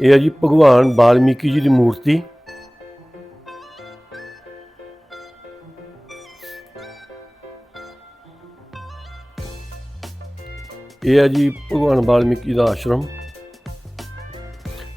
ਇਹ ਹੈ ਜੀ ਭਗਵਾਨ ਵਾਲਮੀਕੀ ਜੀ ਦੀ ਮੂਰਤੀ। ਇਹ ਹੈ ਜੀ ਭਗਵਾਨ ਵਾਲਮੀਕੀ ਦਾ ਆਸ਼ਰਮ,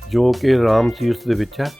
ਜੋ ਕਿ ਰਾਮ ਤੀਰਥ ਦੇ ਵਿੱਚ ਹੈ।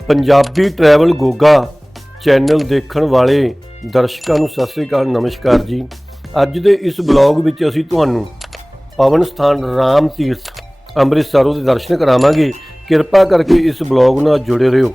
ਪੰਜਾਬੀ ਟਰੈਵਲ ਗੋਗਾ ਚੈਨਲ ਦੇਖਣ ਵਾਲੇ ਦਰਸ਼ਕਾਂ ਨੂੰ ਸਤਿ ਸ੍ਰੀ ਅਕਾਲ, ਨਮਸਕਾਰ ਜੀ। ਅੱਜ ਦੇ ਇਸ ਬਲੌਗ ਵਿੱਚ ਅਸੀਂ ਤੁਹਾਨੂੰ ਪਵਨ ਸਥਾਨ ਰਾਮ ਤੀਰਥ ਅੰਮ੍ਰਿਤਸਰ ਦੇ ਦਰਸ਼ਨ ਕਰਾਵਾਂਗੇ। ਕਿਰਪਾ ਕਰਕੇ ਇਸ ਬਲੌਗ ਨਾਲ ਜੁੜੇ ਰਹੋ।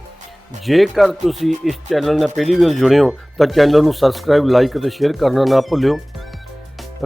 ਜੇਕਰ ਤੁਸੀਂ ਇਸ ਚੈਨਲ ਨਾਲ ਪਹਿਲੀ ਵਾਰ ਜੁੜੇ ਹੋ, ਤਾਂ ਚੈਨਲ ਨੂੰ ਸਬਸਕ੍ਰਾਈਬ, ਲਾਈਕ ਅਤੇ ਸ਼ੇਅਰ ਕਰਨਾ ਨਾ ਭੁੱਲਿਓ।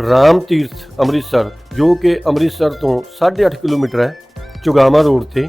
ਰਾਮ ਤੀਰਥ ਅੰਮ੍ਰਿਤਸਰ, ਜੋ ਕਿ ਅੰਮ੍ਰਿਤਸਰ ਤੋਂ 8.5 ਕਿਲੋਮੀਟਰ ਹੈ ਚੁਗਾਮਾ ਰੋਡ ਤੇ।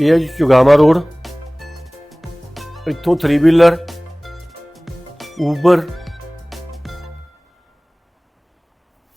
ਇਹ ਹੈ ਜੀ ਚੁਗਾਮਾ ਰੋਡ। ਇੱਥੋਂ 3 ਵੀਲਰ ਊਬਰ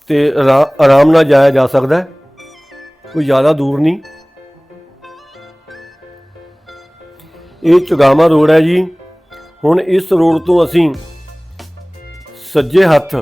ਤੇ ਆਰਾ- ਆਰਾਮ ਨਾਲ ਜਾਇਆ ਜਾ ਸਕਦਾ ਕੋਈ ਜ਼ਿਆਦਾ ਦੂਰ ਨਹੀਂ। ਇਹ ਚੁਗਾਮਾ ਰੋਡ ਹੈ ਜੀ। ਹੁਣ ਇਸ ਰੋਡ ਤੋਂ ਅਸੀਂ ਸੱਜੇ ਹੱਥ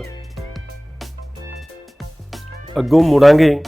ਅੱਗੋਂ ਮੁੜਾਂਗੇ,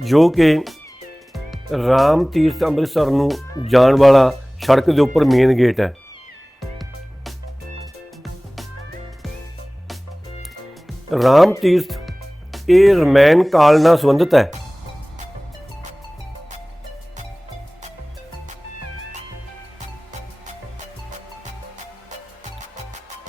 ਜੋ ਕਿ ਰਾਮ ਤੀਰਥ ਅੰਮ੍ਰਿਤਸਰ ਨੂੰ ਜਾਣ ਵਾਲਾ ਸੜਕ ਦੇ ਉੱਪਰ ਮੇਨ ਗੇਟ ਹੈ। ਰਾਮ ਤੀਰਥ, ਇਹ ਰਮੈਨ ਕਾਲ ਨਾਲ ਸੰਬੰਧਿਤ ਹੈ।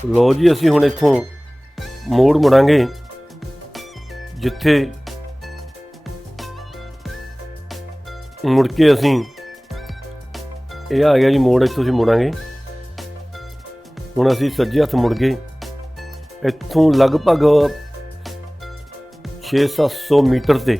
ਲੋ ਜੀ, ਅਸੀਂ ਹੁਣ ਇੱਥੋਂ ਮੋੜ ਮੁੜਾਂਗੇ, ਜਿੱਥੇ ਮੁੜ ਕੇ ਅਸੀਂ ਇਹ ਆ ਗਿਆ ਜੀ, ਮੋੜ, ਇੱਥੋਂ ਅਸੀਂ ਮੁੜਾਂਗੇ। ਹੁਣ ਅਸੀਂ ਸੱਜੇ ਹੱਥ ਮੁੜ ਗਏ। ਇੱਥੋਂ ਲਗਭਗ 6-700 ਮੀਟਰ ਤੇ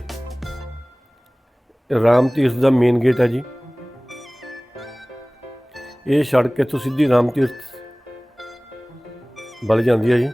ਰਾਮ ਤੀਰਥ ਦਾ ਮੇਨ ਗੇਟ ਹੈ ਜੀ। ਇਹ ਸੜਕ ਇੱਥੋਂ ਸਿੱਧੀ ਰਾਮ ਤੀਰਥ ਵੱਲ ਜਾਂਦੀ ਹੈ ਜੀ।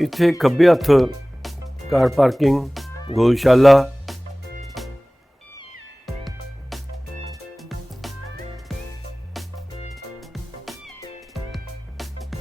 ਇੱਥੇ ਖੱਬੇ ਹੱਥ ਕਾਰ ਪਾਰਕਿੰਗ ਗੋਸ਼ਾਲਾ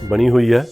ਬਣੀ ਹੋਈ ਹੈ।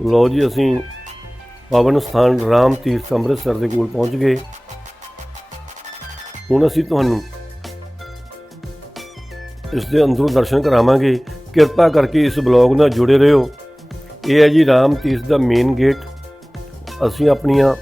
ਲੋ ਜੀ, ਅਸੀਂ ਪਾਵਨ ਸਥਾਨ ਰਾਮ ਤੀਰਥ ਅੰਮ੍ਰਿਤਸਰ ਦੇ ਕੋਲ ਪਹੁੰਚ ਗਏ। ਹੁਣ ਅਸੀਂ ਤੁਹਾਨੂੰ ਇਸ ਦੇ ਅੰਦਰੋਂ ਦਰਸ਼ਨ ਕਰਾਵਾਂਗੇ। ਕਿਰਪਾ ਕਰਕੇ ਇਸ ਬਲੌਗ ਨਾਲ ਜੁੜੇ ਰਹੋ। ਇਹ ਹੈ ਜੀ, ਰਾਮ ਤੀਰਥ ਦਾ ਮੇਨ ਗੇਟ ਅਸੀਂ ਆਪਣੀਆਂ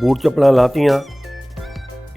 ਬੂਟ ਚੱਪਲਾਂ ਲਾਤੀਆਂ।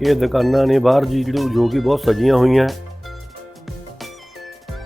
ਇਹ ਦੁਕਾਨਾਂ ਨੇ ਬਾਹਰ ਜੀ, ਜਿਹੜੇ ਜੋ ਕਿ ਬਹੁਤ ਸਜੀਆਂ ਹੋਈਆਂ।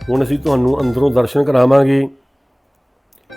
ਹੁਣ ਅਸੀਂ ਤੁਹਾਨੂੰ ਅੰਦਰੋਂ ਦਰਸ਼ਨ ਕਰਾਵਾਂਗੇ।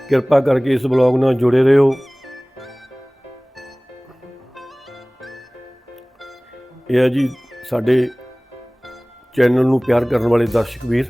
ਕਿਰਪਾ ਕਰਕੇ ਇਸ ਬਲੌਗ ਨਾਲ ਜੁੜੇ ਰਹੋ। ਇਹ ਹੈ ਜੀ ਸਾਡੇ ਚੈਨਲ ਨੂੰ ਪਿਆਰ ਕਰਨ ਵਾਲੇ ਦਰਸ਼ਕ ਵੀਰ,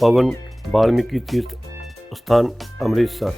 ਪਵਨ ਵਾਲਮੀਕੀ ਤੀਰਥ ਸਥਾਨ ਅੰਮ੍ਰਿਤਸਰ।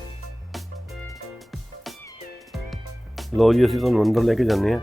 ਲੋ ਜੀ, ਅਸੀਂ ਤੁਹਾਨੂੰ ਅੰਦਰ ਲੈ ਕੇ ਜਾਂਦੇ ਹਾਂ।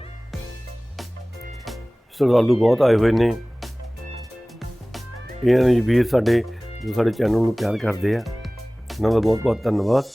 ਸ਼ਰਧਾਲੂ ਬਹੁਤ ਆਏ ਹੋਏ ਨੇ। ਇਹਨਾਂ ਨੇ ਵੀਰ ਸਾਡੇ, ਜੋ ਸਾਡੇ ਚੈਨਲ ਨੂੰ ਪਿਆਰ ਕਰਦੇ ਆ ਉਹਨਾਂ ਦਾ ਬਹੁਤ ਬਹੁਤ ਧੰਨਵਾਦ।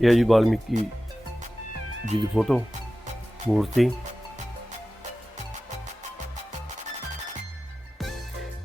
ਇਹ ਹੈ ਜੀ ਵਾਲਮੀਕੀ ਜੀ ਦੀ ਫੋਟੋ, ਮੂਰਤੀ।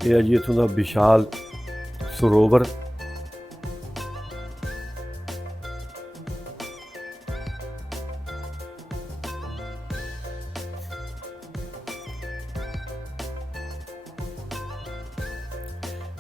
ਇਹ ਹੈ ਜੀ ਇੱਥੋਂ ਦਾ ਵਿਸ਼ਾਲ ਸਰੋਵਰ।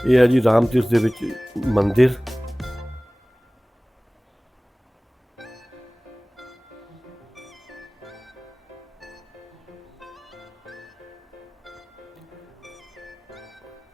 ਇਹ ਹੈ ਜੀ ਰਾਮ ਤੀਰਥ ਦੇ ਵਿੱਚ ਮੰਦਿਰ।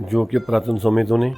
ਜੋ ਕਿ ਪ੍ਰਾਤਨ ਸਮੇਂ ਤੋਂ ਨੇ।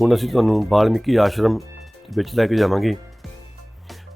ਹੁਣ ਅਸੀਂ ਤੁਹਾਨੂੰ ਵਾਲਮੀਕੀ ਆਸ਼ਰਮ ਵਿੱਚ ਲੈ ਕੇ ਜਾਵਾਂਗੇ,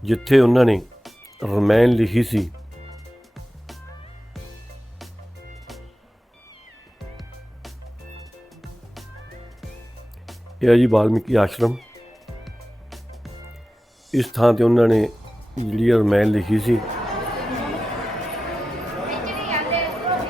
ਜਿੱਥੇ ਉਹਨਾਂ ਨੇ ਰਮਾਇਣ ਲਿਖੀ ਸੀ। ਇਹ ਹੈ ਜੀ ਵਾਲਮੀਕੀ ਆਸ਼ਰਮ। ਇਸ ਥਾਂ ਤੇ ਉਹਨਾਂ ਨੇ ਜਿਹੜੀ ਰਮਾਇਣ ਲਿਖੀ ਸੀ।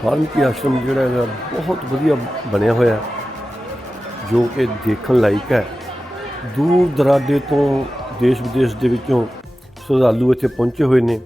ਵਾਲਮੀਕੀ ਆਸ਼ਰਮ ਜਿਹੜਾ ਹੈਗਾ ਬਹੁਤ ਵਧੀਆ ਬਣਿਆ ਹੋਇਆ ਜੋ ਕਿ ਦੇਖਣ ਲਾਇਕ ਹੈ। ਦੂਰ ਦਰਾਡੇ ਤੋਂ ਦੇਸ਼ ਵਿਦੇਸ਼ ਦੇ ਵਿੱਚੋਂ ਸ਼ਰਧਾਲੂ ਇੱਥੇ ਪਹੁੰਚੇ ਹੋਏ ਨੇ।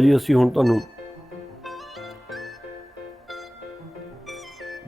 ਲਓ ਜੀ, ਅਸੀਂ ਹੁਣ ਤੁਹਾਨੂੰ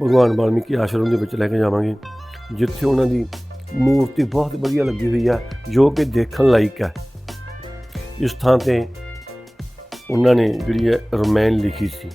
ਭਗਵਾਨ ਵਾਲਮੀਕੀ ਆਸ਼ਰਮ ਦੇ ਵਿੱਚ ਲੈ ਕੇ ਜਾਵਾਂਗੇ, ਜਿੱਥੇ ਉਹਨਾਂ ਦੀ ਮੂਰਤੀ ਬਹੁਤ ਵਧੀਆ ਲੱਗੀ ਹੋਈ ਆ, ਜੋ ਕਿ ਦੇਖਣ ਲਾਇਕ ਹੈ ਇਸ ਥਾਂ ਤੇ ਉਹਨਾਂ ਨੇ ਜਿਹੜੀ ਹੈ ਰਮਾਇਣ ਲਿਖੀ ਸੀ।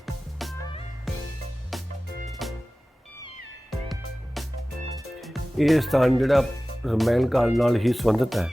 ਇਹ ਸਥਾਨ ਜਿਹੜਾ ਰਮਾਇਣ ਕਾਲ ਨਾਲ ਹੀ ਸੰਬੰਧਿਤ ਹੈ।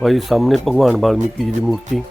ਭਾਈ ਸਾਹਮਣੇ ਭਗਵਾਨ ਵਾਲਮੀਕੀ ਜੀ ਦੀ ਮੂਰਤੀ।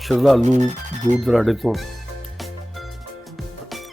ਸ਼ਰਧਾਲੂ ਦੂਰ ਦਰਾਡੇ ਤੋਂ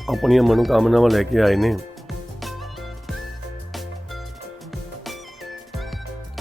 ਆਪਣੀਆਂ ਮਨੋਕਾਮਨਾਵਾਂ ਲੈ ਕੇ ਆਏ ਨੇ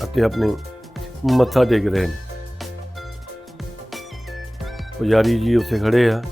ਅਤੇ ਆਪਣੇ ਮੱਥਾ ਟੇਕ ਰਹੇ ਨੇ। ਪੁਜਾਰੀ ਜੀ ਉੱਥੇ ਖੜੇ ਆ।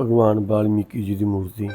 ਭਗਵਾਨ ਵਾਲਮੀਕੀ ਜੀ ਦੀ ਮੂਰਤੀ।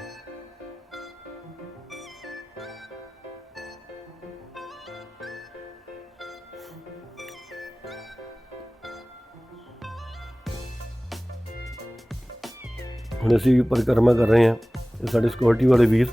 ਹੁਣ ਅਸੀਂ ਪਰਿਕਰਮਾ ਕਰ ਰਹੇ ਹਾਂ ਇਹ ਸਾਡੇ ਸਿਕਿਉਰਿਟੀ ਵਾਲੇ ਵੀਰ,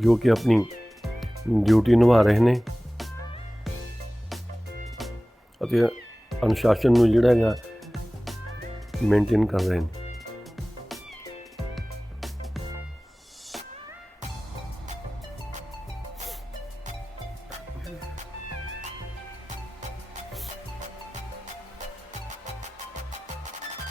ਜੋ ਕਿ ਆਪਣੀ ਡਿਊਟੀ ਨਿਭਾ ਰਹੇ ਨੇ। ਅਤੇ ਅਨੁਸ਼ਾਸਨ ਨੂੰ ਜਿਹੜਾ ਹੈਗਾ ਮੇਨਟੇਨ ਕਰ ਰਹੇ ਨੇ।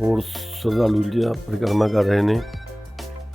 ਹੋਰ ਸ਼ਰਧਾਲੂ ਜਿਹੜਾ ਪਰਿਕਰਮਾ ਕਰ ਰਹੇ ਨੇ।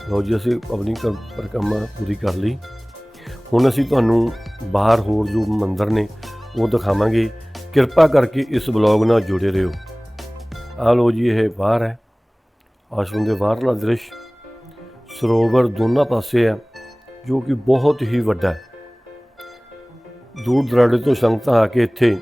ਲਓ ਜੀ, ਅਸੀਂ ਆਪਣੀ ਪਰਿਕਰਮਾ ਪੂਰੀ ਕਰ ਲਈ। ਹੁਣ ਅਸੀਂ ਤੁਹਾਨੂੰ ਬਾਹਰ ਹੋਰ ਜੋ ਮੰਦਰ ਨੇ, ਉਹ ਦਿਖਾਵਾਂਗੇ। ਕਿਰਪਾ ਕਰਕੇ ਇਸ ਬਲੌਗ ਨਾਲ ਜੁੜੇ ਰਹੋ। ਆ ਲਓ ਜੀ, ਇਹ ਬਾਹਰ ਹੈ। ਆਸ਼ਰਮ ਦੇ ਬਾਹਰਲਾ ਦ੍ਰਿਸ਼। ਸਰੋਵਰ ਦੋਨਾਂ ਪਾਸੇ ਹੈ, ਜੋ ਕਿ ਬਹੁਤ ਹੀ ਵੱਡਾ ਹੈ। ਦੂਰ ਦਰਾਡੇ ਤੋਂ ਸੰਗਤਾਂ ਆ ਕੇ ਇੱਥੇ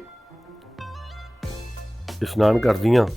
ਇਸ਼ਨਾਨ ਕਰਦੀਆਂ।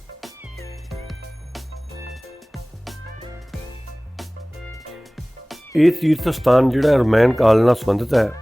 ਇਹ ਤੀਰਥ ਸਥਾਨ ਜਿਹੜਾ ਰਮਾਇਣ ਕਾਲ ਨਾਲ ਸੰਬੰਧਿਤ ਹੈ,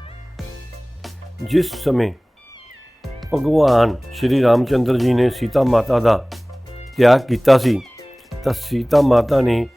ਜਿਸ ਸਮੇਂ ਭਗਵਾਨ ਸ਼੍ਰੀ ਰਾਮਚੰਦਰ ਜੀ ਨੇ ਸੀਤਾ ਮਾਤਾ ਦਾ ਤਿਆਗ ਕੀਤਾ ਸੀ, ਤਾਂ ਸੀਤਾ ਮਾਤਾ ਨੇ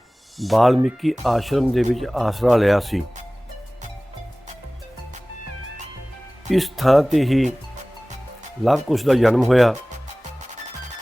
ਵਾਲਮੀਕੀ ਆਸ਼ਰਮ ਦੇ ਵਿੱਚ ਆਸਰਾ ਲਿਆ ਸੀ। ਇਸ ਥਾਂ ਤੇ ਹੀ ਲਵ ਕੁਸ਼ ਦਾ ਜਨਮ ਹੋਇਆ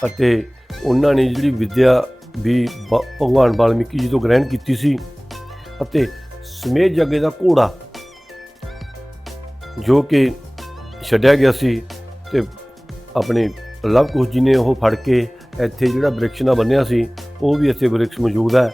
ਅਤੇ ਉਹਨਾਂ ਨੇ ਜਿਹੜੀ ਵਿੱਦਿਆ ਵੀ ਭ- ਭਗਵਾਨ ਵਾਲਮੀਕੀ ਜੀ ਤੋਂ ਗ੍ਰਹਿਣ ਕੀਤੀ ਸੀ ਅਤੇ ਸਮੇਤ ਜੱਗੇ ਦਾ ਘੋੜਾ ਜੋ ਕਿ ਛੱਡਿਆ ਗਿਆ ਸੀ ਤੇ ਆਪਣੇ ਲਵ ਕੁਸ਼ ਜੀ ਨੇ ਉਹ ਫੜ ਕੇ ਇੱਥੇ ਜਿਹੜਾ ਬ੍ਰਿਕਸ਼ ਨਾਲ ਬੰਨਿਆ ਸੀ, ਉਹ ਵੀ ਇੱਥੇ ਬ੍ਰਿਕਸ਼ ਮੌਜੂਦ ਹੈ।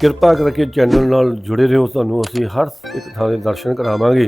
ਕਿਰਪਾ ਕਰਕੇ ਚੈਨਲ ਨਾਲ ਜੁੜੇ ਰਹੋ, ਤੁਹਾਨੂੰ ਅਸੀਂ ਹਰ ਇੱਕ ਥਾਂ ਦੇ ਦਰਸ਼ਨ ਕਰਾਵਾਂਗੇ।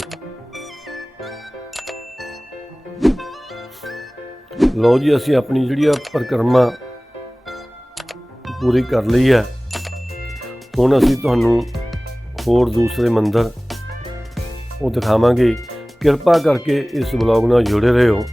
ਲਓ ਜੀ, ਅਸੀਂ ਆਪਣੀ ਜਿਹੜੀ ਆ ਪਰਿਕਰਮਾ ਪੂਰੀ ਕਰ ਲਈ ਹੈ। ਹੁਣ ਅਸੀਂ ਤੁਹਾਨੂੰ ਹੋਰ ਦੂਸਰੇ ਮੰਦਰ, ਉਹ ਦਿਖਾਵਾਂਗੇ। ਕਿਰਪਾ ਕਰਕੇ ਇਸ ਬਲੌਗ ਨਾਲ ਜੁੜੇ ਰਹੋ।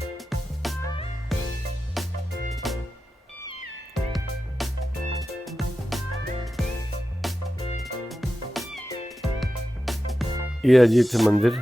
ਇਹ ਹੈ ਜੀ ਇੱਥੇ ਮੰਦਿਰ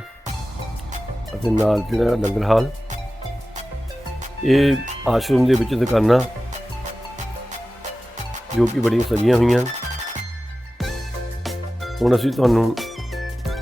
ਅਤੇ ਨਾਲ ਜਿਹੜਾ ਲੰਗਰ ਹਾਲ। ਇਹ ਆਸ਼ਰਮ ਦੇ ਵਿੱਚ ਦੁਕਾਨਾਂ, ਜੋ ਕਿ ਬੜੀਆਂ ਸਜੀਆਂ ਹੋਈਆਂ। ਹੁਣ ਅਸੀਂ ਤੁਹਾਨੂੰ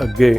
ਅੱਗੇ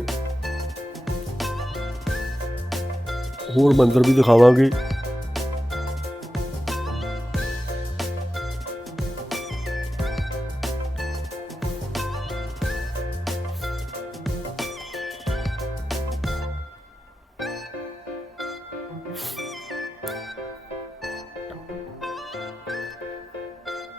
ਹੋਰ ਮੰਦਰ ਵੀ ਦਿਖਾਵਾਂਗੇ।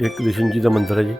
ਇਹ ਕ੍ਰਿਸ਼ਨ ਜੀ ਦਾ ਮੰਦਿਰ ਹੈ ਜੀ।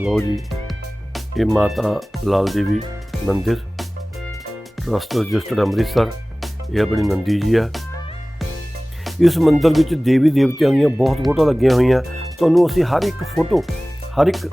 ਲਓ ਜੀ, ਇਹ ਮਾਤਾ ਲਾਲ ਦੇਵੀ ਮੰਦਿਰ, ਟਰਸਟ ਰਜਿਸਟਰਡ ਅੰਮ੍ਰਿਤਸਰ, ਇਹ ਆਪਣੀ ਨੰਦੀ ਜੀ ਆ। ਇਸ ਮੰਦਿਰ ਵਿੱਚ ਦੇਵੀ ਦੇਵਤਿਆਂ ਦੀਆਂ ਬਹੁਤ ਫੋਟੋ ਲੱਗੀਆਂ ਹੋਈਆਂ। ਤੁਹਾਨੂੰ ਅਸੀਂ ਹਰ ਇੱਕ ਫੋਟੋ, ਹਰ ਇੱਕ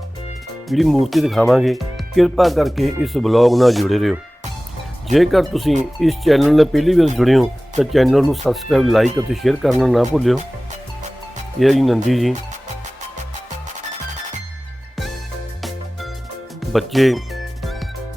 ਜਿਹੜੀ ਮੂਰਤੀ ਦਿਖਾਵਾਂਗੇ। ਕਿਰਪਾ ਕਰਕੇ ਇਸ ਬਲੌਗ ਨਾਲ ਜੁੜੇ ਰਹੋ। ਜੇਕਰ ਤੁਸੀਂ ਇਸ ਚੈਨਲ ਨਾਲ ਪਹਿਲੀ ਵਾਰ ਜੁੜੇ ਹੋ, ਤਾਂ ਚੈਨਲ ਨੂੰ ਸਬਸਕ੍ਰਾਈਬ, ਲਾਈਕ ਅਤੇ ਸ਼ੇਅਰ ਕਰਨਾ ਨਾ ਭੁੱਲਿਓ। ਇਹ ਹੈ ਜੀ ਨੰਦੀ ਜੀ। ਬੱਚੇ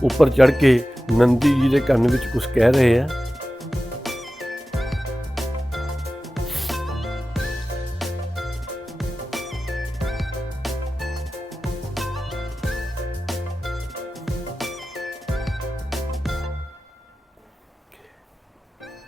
ਉੱਪਰ ਚੜ ਕੇ ਨੰਦੀ ਜੀ ਦੇ ਕੰਨ ਵਿੱਚ ਕੁਝ ਕਹਿ ਰਹੇ ਆ।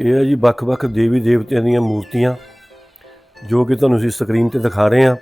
ਇਹ ਹੈ ਜੀ ਵੱਖ-ਵੱਖ ਦੇਵੀ ਦੇਵਤਿਆਂ ਦੀਆਂ ਮੂਰਤੀਆਂ, ਜੋ ਕਿ ਤੁਹਾਨੂੰ ਅਸੀਂ ਸਕਰੀਨ ਤੇ ਦਿਖਾ ਰਹੇ ਹਾਂ।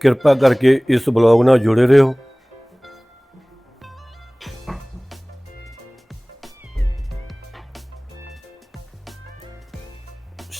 ਕਿਰਪਾ ਕਰਕੇ ਇਸ ਬਲੌਗ ਨਾਲ ਜੁੜੇ ਰਹੋ।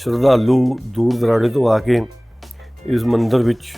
ਸ਼ਰਧਾਲੂ ਦੂਰ ਦਰਾਡੇ ਤੋਂ ਆ ਕੇ ਇਸ ਮੰਦਿਰ ਵਿੱਚ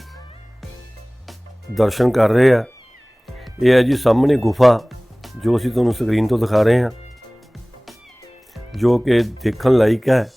ਦਰਸ਼ਨ ਕਰ ਰਹੇ ਆ। ਇਹ ਹੈ ਜੀ ਸਾਹਮਣੇ ਗੁਫਾ, ਜੋ ਅਸੀਂ ਤੁਹਾਨੂੰ ਸਕਰੀਨ ਤੋਂ ਦਿਖਾ ਰਹੇ ਹਾਂ, ਜੋ ਕਿ ਦੇਖਣ ਲਾਇਕ ਹੈ।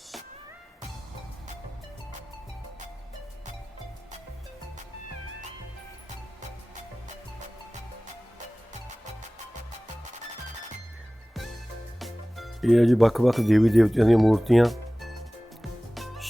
ਇਹ ਹੈ ਜੀ ਵੱਖ-ਵੱਖ ਦੇਵੀ ਦੇਵਤਿਆਂ ਦੀਆਂ ਮੂਰਤੀਆਂ।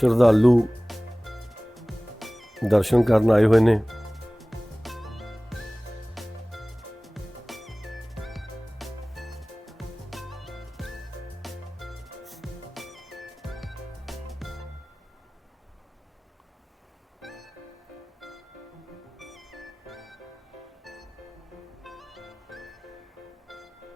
ਸ਼ਰਧਾਲੂ ਦਰਸ਼ਨ ਕਰਨ ਆਏ ਹੋਏ ਨੇ।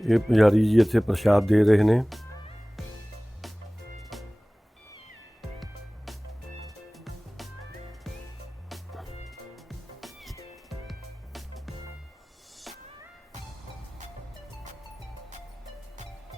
ਇਹ ਪੁਜਾਰੀ ਜੀ ਇੱਥੇ ਪ੍ਰਸ਼ਾਦ ਦੇ ਰਹੇ ਨੇ।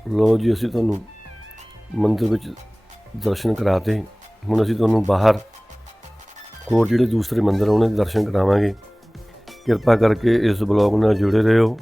ਲੋ ਜੀ, ਅਸੀਂ ਤੁਹਾਨੂੰ ਮੰਦਿਰ ਵਿੱਚ ਦਰਸ਼ਨ ਕਰਾਤੇ। ਹੁਣ ਅਸੀਂ ਤੁਹਾਨੂੰ ਬਾਹਰ ਹੋਰ ਜਿਹੜੇ ਦੂਸਰੇ ਮੰਦਿਰ ਉਹਨਾਂ ਦੇ ਦਰਸ਼ਨ ਕਰਾਵਾਂਗੇ। ਕਿਰਪਾ ਕਰਕੇ ਇਸ ਬਲੌਗ ਨਾਲ ਜੁੜੇ ਰਹੋ।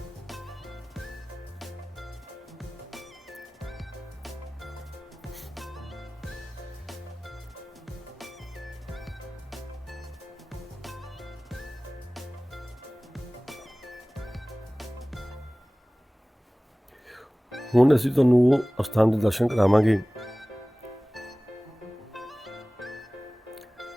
ਹੁਣ ਅਸੀਂ ਤੁਹਾਨੂੰ ਉਹ ਸਥਾਨ ਦੇ ਦਰਸ਼ਨ ਕਰਾਵਾਂਗੇ।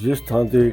ਜਿਸ ਥਾਂ ਤੇ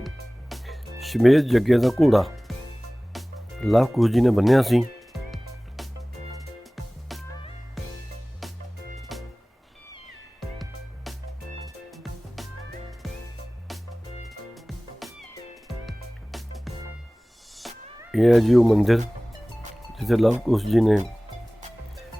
ਸ਼ਮੇਧ ਜੱਗੇ ਦਾ ਘੋੜਾ ਲਵ ਕੁਸ਼ ਜੀ ਨੇ ਬੰਨਿਆ ਸੀ ਇਹ ਹੈ ਜੀ ਉਹ ਮੰਦਿਰ, ਜਿੱਥੇ ਲਵ ਕੁਸ਼ ਜੀ ਨੇ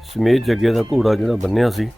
ਸਮੇਤ ਜੱਗੇ ਦਾ ਘੋੜਾ ਜਿਹੜਾ ਬੰਨਿਆ ਸੀ।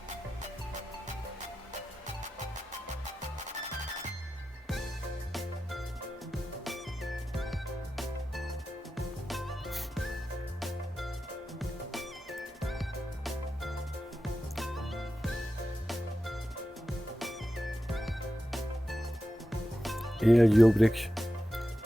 ਇਹ ਹੈ ਜੀ ਉਹ ਬ੍ਰਿਕਸ਼,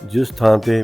ਜਿਸ ਥਾਂ ਤੇ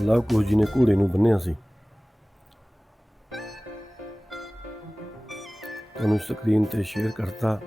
ਲਵ ਕੁਸ਼ ਜੀ ਨੇ ਘੋੜੇ ਨੂੰ ਬੰਨਿਆ ਸੀ। ਤੁਹਾਨੂੰ ਸਕਰੀਨ ਤੇ ਸ਼ੇਅਰ ਕਰਤਾ।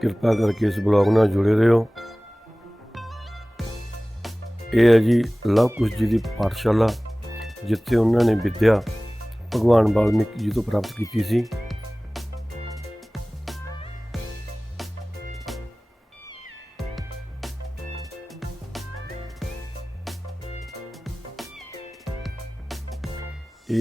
ਕਿਰਪਾ ਕਰਕੇ ਇਸ ਬਲੌਗ ਨਾਲ ਜੁੜੇ ਰਹੋ। ਇਹ ਹੈ ਜੀ ਲਵ ਕੁਸ਼ ਜੀ ਦੀ ਪਾਠਸ਼ਾਲਾ, ਜਿੱਥੇ ਉਹਨਾਂ ਨੇ ਵਿਦਿਆ ਭਗਵਾਨ ਵਾਲਮੀਕੀ ਜੀ ਤੋਂ ਪ੍ਰਾਪਤ ਕੀਤੀ ਸੀ।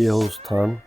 ਇਹ ਉਹ ਸਥਾਨ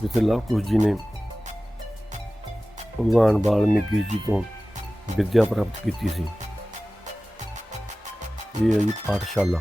ਜਿੱਥੇ ਲਵ ਜੀ ਨੇ ਭਗਵਾਨ ਵਾਲਮੀਕੀ ਜੀ ਤੋਂ ਵਿਦਿਆ ਪ੍ਰਾਪਤ ਕੀਤੀ ਸੀ। ਇਹ ਹੈ ਜੀ ਪਾਠਸ਼ਾਲਾ।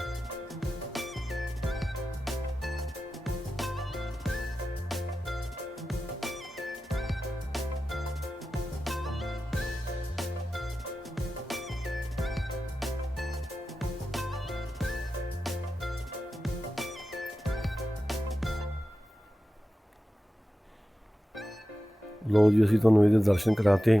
ਲੋ ਜੀ, ਅਸੀਂ ਤੁਹਾਨੂੰ ਇਹਦੇ ਦਰਸ਼ਨ ਕਰਾਤੇ।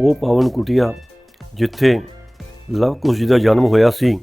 ਉਹ ਪਾਵਨ ਕੁਟੀਆ ਜਿੱਥੇ ਲਵ ਕੁਸ਼ ਜੀ ਦਾ ਜਨਮ ਹੋਇਆ ਸੀ,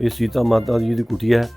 ਇਹ ਸੀਤਾ ਮਾਤਾ ਜੀ ਦੀ ਕੁਟੀਆ ਹੈ।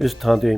ਇਸ ਥਾਂ ਤੇ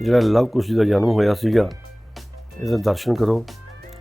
ਜਿਹੜਾ ਲਵ ਕੁਸ਼ ਜੀ ਦਾ ਜਨਮ ਹੋਇਆ ਸੀਗਾ, ਇਹਦਾ ਦਰਸ਼ਨ ਕਰੋ।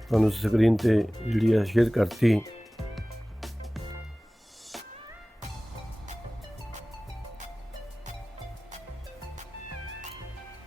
ਤੁਹਾਨੂੰ ਸਕਰੀਨ ਤੇ ਜਿਹੜੀ ਹੈ ਸ਼ੇਅਰ ਕਰਤੀ।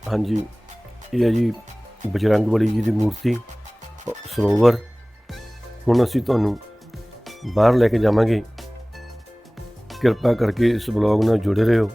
ਹਾਂਜੀ, ਇਹ ਹੈ ਜੀ ਬਜਰੰਗ ਬਲੀ ਜੀ ਦੀ ਮੂਰਤੀ, ਸਰੋਵਰ। ਹੁਣ ਅਸੀਂ ਤੁਹਾਨੂੰ ਬਾਹਰ ਲੈ ਕੇ ਜਾਵਾਂਗੇ। ਕਿਰਪਾ ਕਰਕੇ ਇਸ ਬਲੌਗ ਨਾਲ ਜੁੜੇ ਰਹੋ।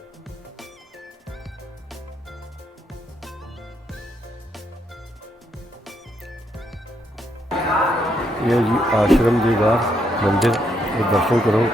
ਇਹ ਹੈ ਜੀ ਆਸ਼ਰਮ ਦੇ ਬਾਹਰ ਮੰਦਿਰ ਦੇ ਦਰਸ਼ਨ ਕਰੋ।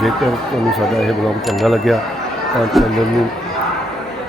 ਜੇਕਰ ਤੁਹਾਨੂੰ ਸਾਡਾ ਇਹ ਬਲੌਗ ਚੰਗਾ ਲੱਗਿਆ, ਤਾਂ ਚੈਨਲ ਨੂੰ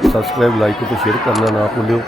ਸਬਸਕ੍ਰਾਈਬ ਲਾਈਕ ਅਤੇ ਸ਼ੇਅਰ ਕਰਨਾ ਨਾ ਭੁੱਲਿਓ।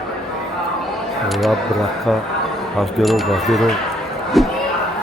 ਰੱਬ ਰਾਖਾ ਹੱਸਦੇ ਰਹੋ ਵਸਦੇ ਰਹੋ।